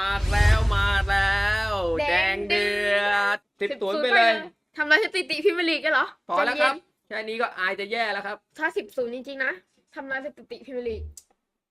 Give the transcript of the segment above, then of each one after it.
มาแล้วมาแล้ว แดแดงงเดืเดืออดสิบศูนย์ไปเลยทำลายสถิติพรีเมียร์ลีกกันเหรอพอแล้วครับใจเย็นแค่นี้ก็อายจะแย่แล้วครับ ถ้าสิบศูนย์จริงๆนะทำลายสถิติพรีเมียร์ลีก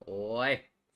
โอ้ย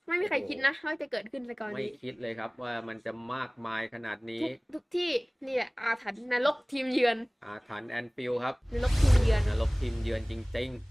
ไม่มีใครคิดนะว่าจะเกิดขึ้นในกรไม่ณีคิดเลยครับ ว่ามันจะมากมายขนาดนี้ทุกทุกที่นี่แหละอาถรรพ์นรกทีมเยือน อาถรรพ์แอนฟิลครับนรกทีมเยือนนรกทีมเยือนจริงโ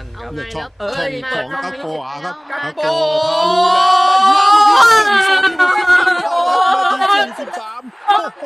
อเวอร์สันคเอารับไงช่องแล้วเอ้ยช่องของเปิดกักโกอาครับกักักกโกโกทาลูแล้วนาทีสี่สิบสามโอ้โห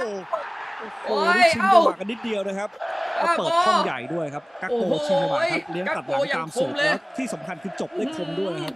โอ้โอ้ยยชิงเอ้าจังหวะกันนิดเดียวนะครับแล้วเปิดช่องใหญ่ด้วยครับกักโกโอ้โหชิงจังหวะครับเลี้ยงตัดหลังกักโกยังตามสูตคมรเลยแล้วที่สำคัญคือจบได้คมด้วยนะครับ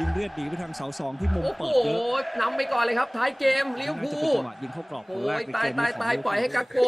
ยิงเลือดดีไปทางเสาสองที่มุมโอ้โหเปิดเยอะนำไปก่อนเลยครับท้ายเกมลิเวอร์น่าพูจะเป็นลจังหวะยิงเข้ากรอบคนโอ้แรกยในตายเกมตายนี้ของตายลิเวอร์ปล่อยให้กักโก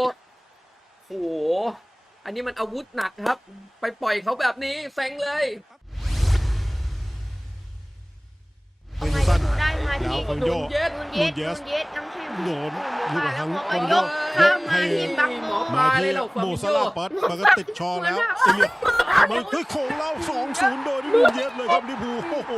โอ้โห อันนี้มันอาวุธหนักครับ ไปปล่อยเขาแบบนี้เซ็งเลยเอาไงก็ดูได้มาแล้วที่คอนโดโยนเย็ดนูนเยสนูนเยสนูนเยสน้ำแข็งโดนหมูป่าแล้วลูก็กยกหางข้ามมาให้ที่บังโมหมอมาเลที่ยเหรอโมซาลาห์เปิดมันก็ติดชอแล้วเอเลียดมันเฮ้ยโค้งแล้วสองศูนย์โดยที่มูเย็ดเลยครับลิเวอร์พูลโอ้โห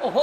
โอ้โห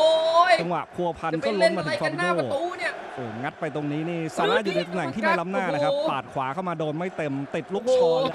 จังหวะพัวพันจะไปก็ล้เล่นนมาอะไรถึงฟอกัร์นมหน้าโดประตูเนี่ยโอ้งัดไปตรงนี้นี่ซาร่าอยู่ในตำแหน่งที่ไม่ล้ำหน้านะครับโอ้โหปาดขวาเข้ามาโดนไม่เต็มติดลูกโอ้ชโหอเลย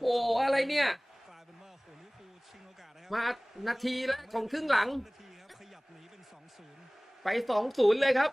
โอ้โหอะไรเนี่ยกลายเป็นว่าโอ้โหลิเวอร์พูลชิงโอกาสนะครับมานาทีแรกของครึ่งหลังนาทีครับขยับหนีเป็น2-0ไปสองศูนย์เลยครับ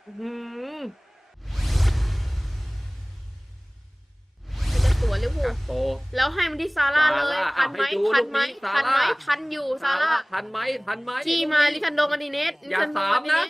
สวนลิเวอร์พูลกักโตแล้วให้มันที่ซาร่าเลยซาร่าทันไหมเอาให้ดูทันไหมลูกนี้ซาทันร่าไหมทันอยู่ซาร่าทันไหมทันไหมที่มาลิทันโดมาร์ติเนสอย่าลิทันโดสามนะ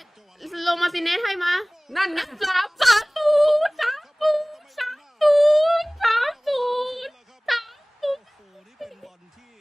ลิทันโดมาร์ติเนสให้มา นั่นไงสามสามศูนย์สามศูนย์สามศูนย์สามศูนย์สามศูนย์โอ้โหนี่เป็นบอลที่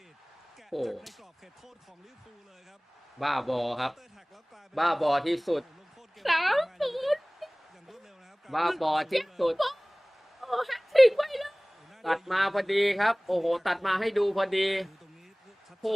แกะโอ้จากในกรอบเขตโทษของลิเวอร์พูลเลยครับบ้าบอครับเตอร์แท็กแล้วกลายเป็นบ้าบอที่สุด สามศูนย์อย่างรวดเร็วนะครับบ้าบอที่สุด โอ้แฮตทริกไปแล้ว ตัดมาพอดีครับ โอ้โห ตัดมาให้ดูพอดีโอ้โห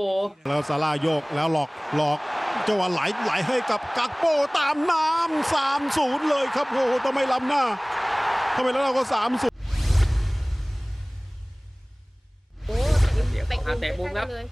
แล้วซาร่าโยกแล้วหลอกหลอกจังหวะไหลไหลให้กับกักโปตามน้ำสามศูนย์เลยครับโอ้โหทำไมล้ำหน้าทำไมแล้วเราก็สามศูนย์โอ้เดี๋ยวเตะอะเตะมุมครับเลย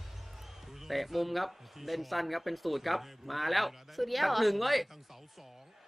เตะมุมครับ เล่นสั้นครับเป็นสูตรครับมาแล้วสุดยอสักดหนึ่งเว้ย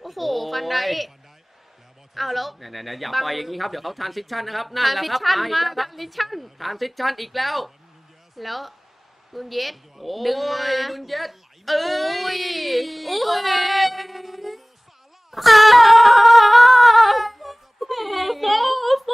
โอ้โหฟันได อ้าวแล้ว เนี่ยเนี่ยอย่าบังปล่อยอย่างนี้ครับ เดี๋ยวเขาทานซิชั่นนะครับนั่ทานนแหละซิครับชั่นมาอีกมาแล้วคทารับนซิชั่น ทานซิชั่นอีกแล้ว แล้วนุนเยส โอ้ดึงมาย ดุนเย็ดเอ้ยโอ้ยโฟโฟ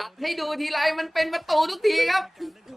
ตัดให้ดูทีไรมันเป็นประตูทุกทีครับ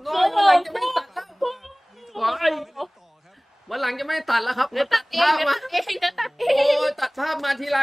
โอ้ยวันหลังจะไม่ตัดแล้ว โอ้ย วันหลังจะไม่ตัดแล้วครับเดี๋ยวตัดเองภาพเดี๋ยวมาตัดเองเดี๋ยวตัดเอโอ้งยตัดภาพมาทีไร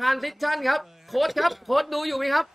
ทานซิชั่นครับ โค้ดครับ โค้ดดูอยู่ไหมครับ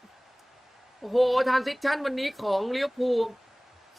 โอ้โหทานซิชั่นวันนี้ของลิเวอร์พูล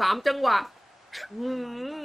สามจังหวะอืม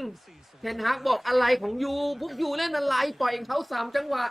เทนฮากบอกอะไรของยูพวกยูเล่นอะไร ปล่อยเขาสามจังหวะ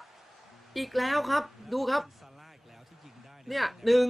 อีกแล้วครับ ดูครับซาร่าอีกแล้วที่ยิงได้เนี่ยหนึ่ง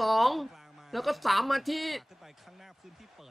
สองแล้วก็สามมาที่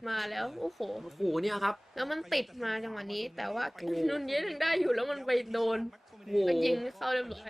มาแล้วโอ้โหโอ้โหเนี่ยครับ แล้วมันติดมาจังหวะนี้ แต่ว่าโอ้นุนเยสยังได้อยู่แล้วมันไปโดนโอ้โหก็ยิงเข้าเรียบร้อย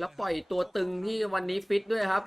แล้วปล่อยตัวตึงที่วันนี้ฟิตด้วยครับ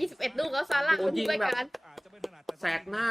ยี่สิบเอ็ดลูกแล้วซาร่าโอ้ยิงด้วยแบบกันอาจจะไม่ถนัดแสกหน้า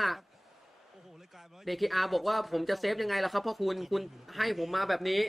โอ้โหเลยกลายเป็นว่า DKR บอกว่าผมจะเซฟยังไงล่ะครับพ่อคุณคุณให้ผมมาแบบนี้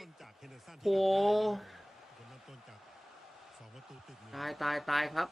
โอ้ตายตายตายครับ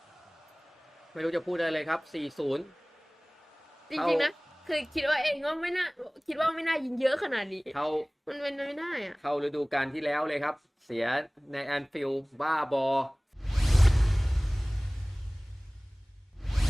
ไม่รู้จะพูดอะไรเลยครับ 4-0 จริงๆนะ คือคิดว่าเองว่าไม่น่าคิดว่าไม่น่ายิงเยอะขนาดนี้เข้ามันเป็นไปไม่ได้อะเข้าฤดูกาลที่แล้วเลยครับ เสียในแอนฟิลด์บ้าบอ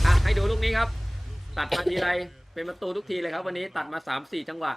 อะให้ดูลูกนี้ครับ ตัดมาทีไรเป็นประตูทุกทีเลยครับ วันนี้ตัดมา 3-4 จังหวะ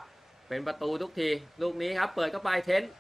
เป็นประตูทุกที ลูกนี้ครับ เปิดเข้าไปเทนต์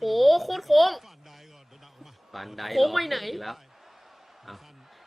โอ้โคตรโค้งฟันไดโค้งไปไหนอีกแล้ว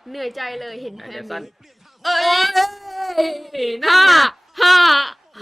เหนื่อยใจเลยเห็นแอแพนเดอมร์สันนี้เอ้ยนั่น ห้าไงห้า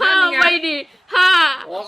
ห้านั่นไงไม่ดีห้าโอ้ย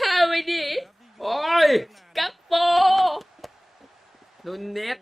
ห้าไม่ดี โอ้ยกัปโปนุนเนส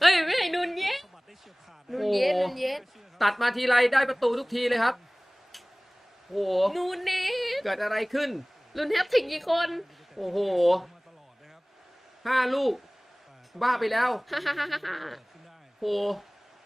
เฮ้ยไม่ให้นุนเยสสะบัดได้นูนเยสนูนเยสตัดมาทีไรได้ประตูทุกทีเลยครับโอ้โหนูนเนสเกิดอะไรขึ้นลุนแฮปถึงกี่คน โอ้โหห้าลูก บ้าไปแล้วฮ่าฮ่าฮ่าฮ่าโอ้โห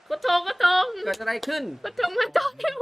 กดทงกดทงเกิดอะไรขึ้นกดทงมาต่อเร็ว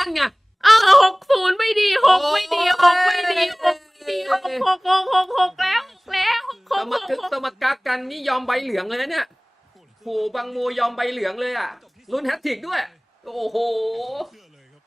นั่นไงอ้าวหกศูนย์ไม่ดีหกไม่ดีหโอ้กยไม่ดีหกไม่ดีหกหกหกหกหกแล้วหกแล้วหสกมัหครกคึกหกสมัครกักกันนี่ยอมใบเหลืองเลยนะเนี่ยโหบางโมยอมใบเหลืองเลยอะลุ้นแฮตทริกด้วย โอ้โหเชื่อเลยครับ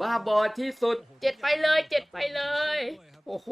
บ้าบอที่สุดเจ็ดไปเลยเจ็ดไปเลย โอ้โห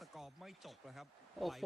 สกอร์ไม่จบนะครับโอ้โห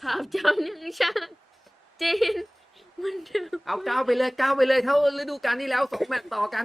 ภาพจำยังชาติจีนเห มันเดิมเอาก้าวไปเลยก้าวไปเลยเท่าฤดูกาลที่แล้วสองแมตช์ต่อกัน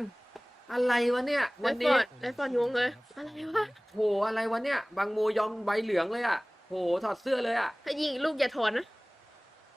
อะไรวะเนี่ยไลวันฟ์ฟนี้อร์ดไลฟ์ฟอร์ดงงเลย อะไรวะ โหอะไรวะเนี่ยบางโมยอมใบเหลืองเลยอะโหถอดเสื้อเลยอะถ้ายิงอีกลูกอย่าถอนนะ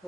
โห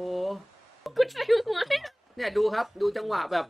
คุณใส่หัวเนี่ยเนี่ยดูครับดูจังหวะแบบ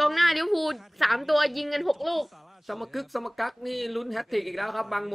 กองหน้าลิเวอร์พูลสามตัวยิงกันหกลูก สมกึกสมกักนี่ลุ้นแฮตทริกอีกแล้วครับบางโม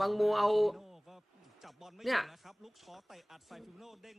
บางโมเอา เนี่ย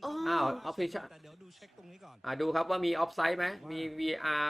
อ๋ออ้าวเอาพิชแต่เดี๋ยวดูเช็คตรงนี้ก่อนอ่าดูครับว่ามีออฟไซด์ไหมมี VR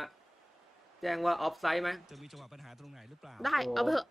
แจ้งว่าออฟไซด์ไหมจะมีจังหวะปัญหาตรงไหนหรือเปล่าได้โอ้เอาไปเถอะ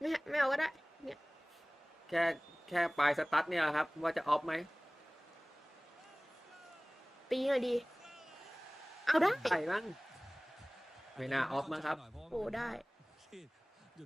ไม่ไม่เอาก็ได้แค่แค่ปลายสตั๊ดเนี่ยครับ ว่าจะออฟไหมตีหน่อยดี เอาได้ใส่บ้างไม่น่าออฟมั้งครับ โอ้ได้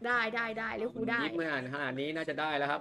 ได้ได้ได้ลิเวอร์พูลได้ยิบเมื่อขนาดนี้น่าจะได้แล้วครับ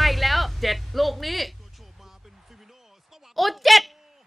มาอีกแล้วเจ็ดลูกนี้โชว์มาเป็นฟิมิโน่สวัสดิ์โอ้เจ็ด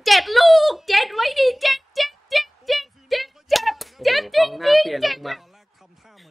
เจ็ดลูกเจ็ดไว้ดีเจ็ดเจ็ดเจ็ดเจ็ดเจ็ดเจ็ดเจ็ดโอ้โหกองหน้าเปลี่ยนมา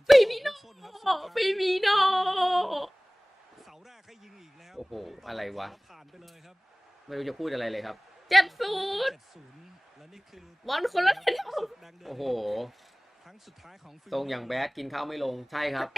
ฟีมิโน่ฟีมิโน่เสาแรกให้ยิงอีกแล้วโอ้โหอะไรวะผ่านไปเลยครับไม่รู้จะพูดอะไรเลยครับเจ็ดศูนย์7-0และนี่คือบอลคนละเดังเดิมโอ้โหครั้งสุดท้ายของตรงอย่างแบดกินข้าวไม่ลงใช่ครับ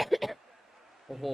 โอ้โห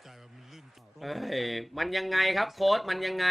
ดีใจว่ามันลื่นเอ้ยมันยังไงครับโค้ดมันยังไง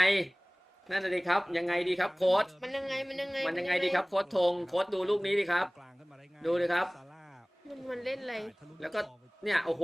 นั่นเลยครับยังไงดีครับโค้ดมันยังไงมันยังไงมันยังไงดีครับโค้ดธงโค้ดดูลูกนี้ดิครับกลางขึ้นมาได้ง่ายดูดิครับซาร่ามันมันเล่นอะไรแล้วก็เนี่ยโอ้โห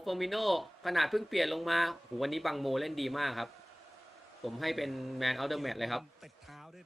โฟมิโนขนาดเพิ่งเปลี่ยนลงมาโอ้โหวันนี้บังโมเล่นดีมากครับ ผมให้เป็นแมนเอาเดอร์แมทเลยครับเตะเท้าด้วย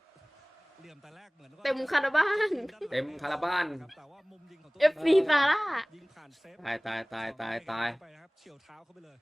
เหลี่ยมแต่แรกเหมือนว่าเต็มคาราบ้านเต็มคาราบ้านครับแต่ว่ามุมยิงของตัว FC ซาร่ายิงผ่านเซฟตายตายตายตายตายเข้ไปนะครับเฉียวเท้าเข้าไปเลย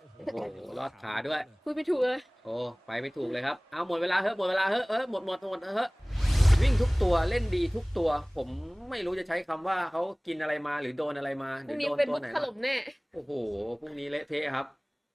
โอ้โหรอดขาด้วย พูดไม่ถูกเลย โอ้ไปไม่ถูกเลยครับ เอาหมดเวลาเฮ้ยหมดเวลาเฮ้ยเออหมดหมดหมดเฮ้ยวิ่งทุกตัวเล่นดีทุกตัว ผมไม่รู้จะใช้คำว่าเขากินอะไรมาหรือโดนอะไรมาหพรืรุ่องนี้โดนเป็นตัวบุกไหนถมาล่มแน่โอ้โหพรุ่งนี้เละเทะครับ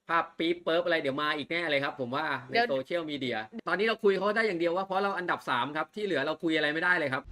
ภาพปี๊บเปิบอะไรเดี๋ยวมาอีกแน่เลยครับ ผมว่าในเดี๋ยวโซเชียลมีเดียตอนนี้เราคุยเขาได้อย่างเดียวว่าเพราะเราอันดับ3ครับที่เหลือเราคุยอะไรไม่ได้เลยครับ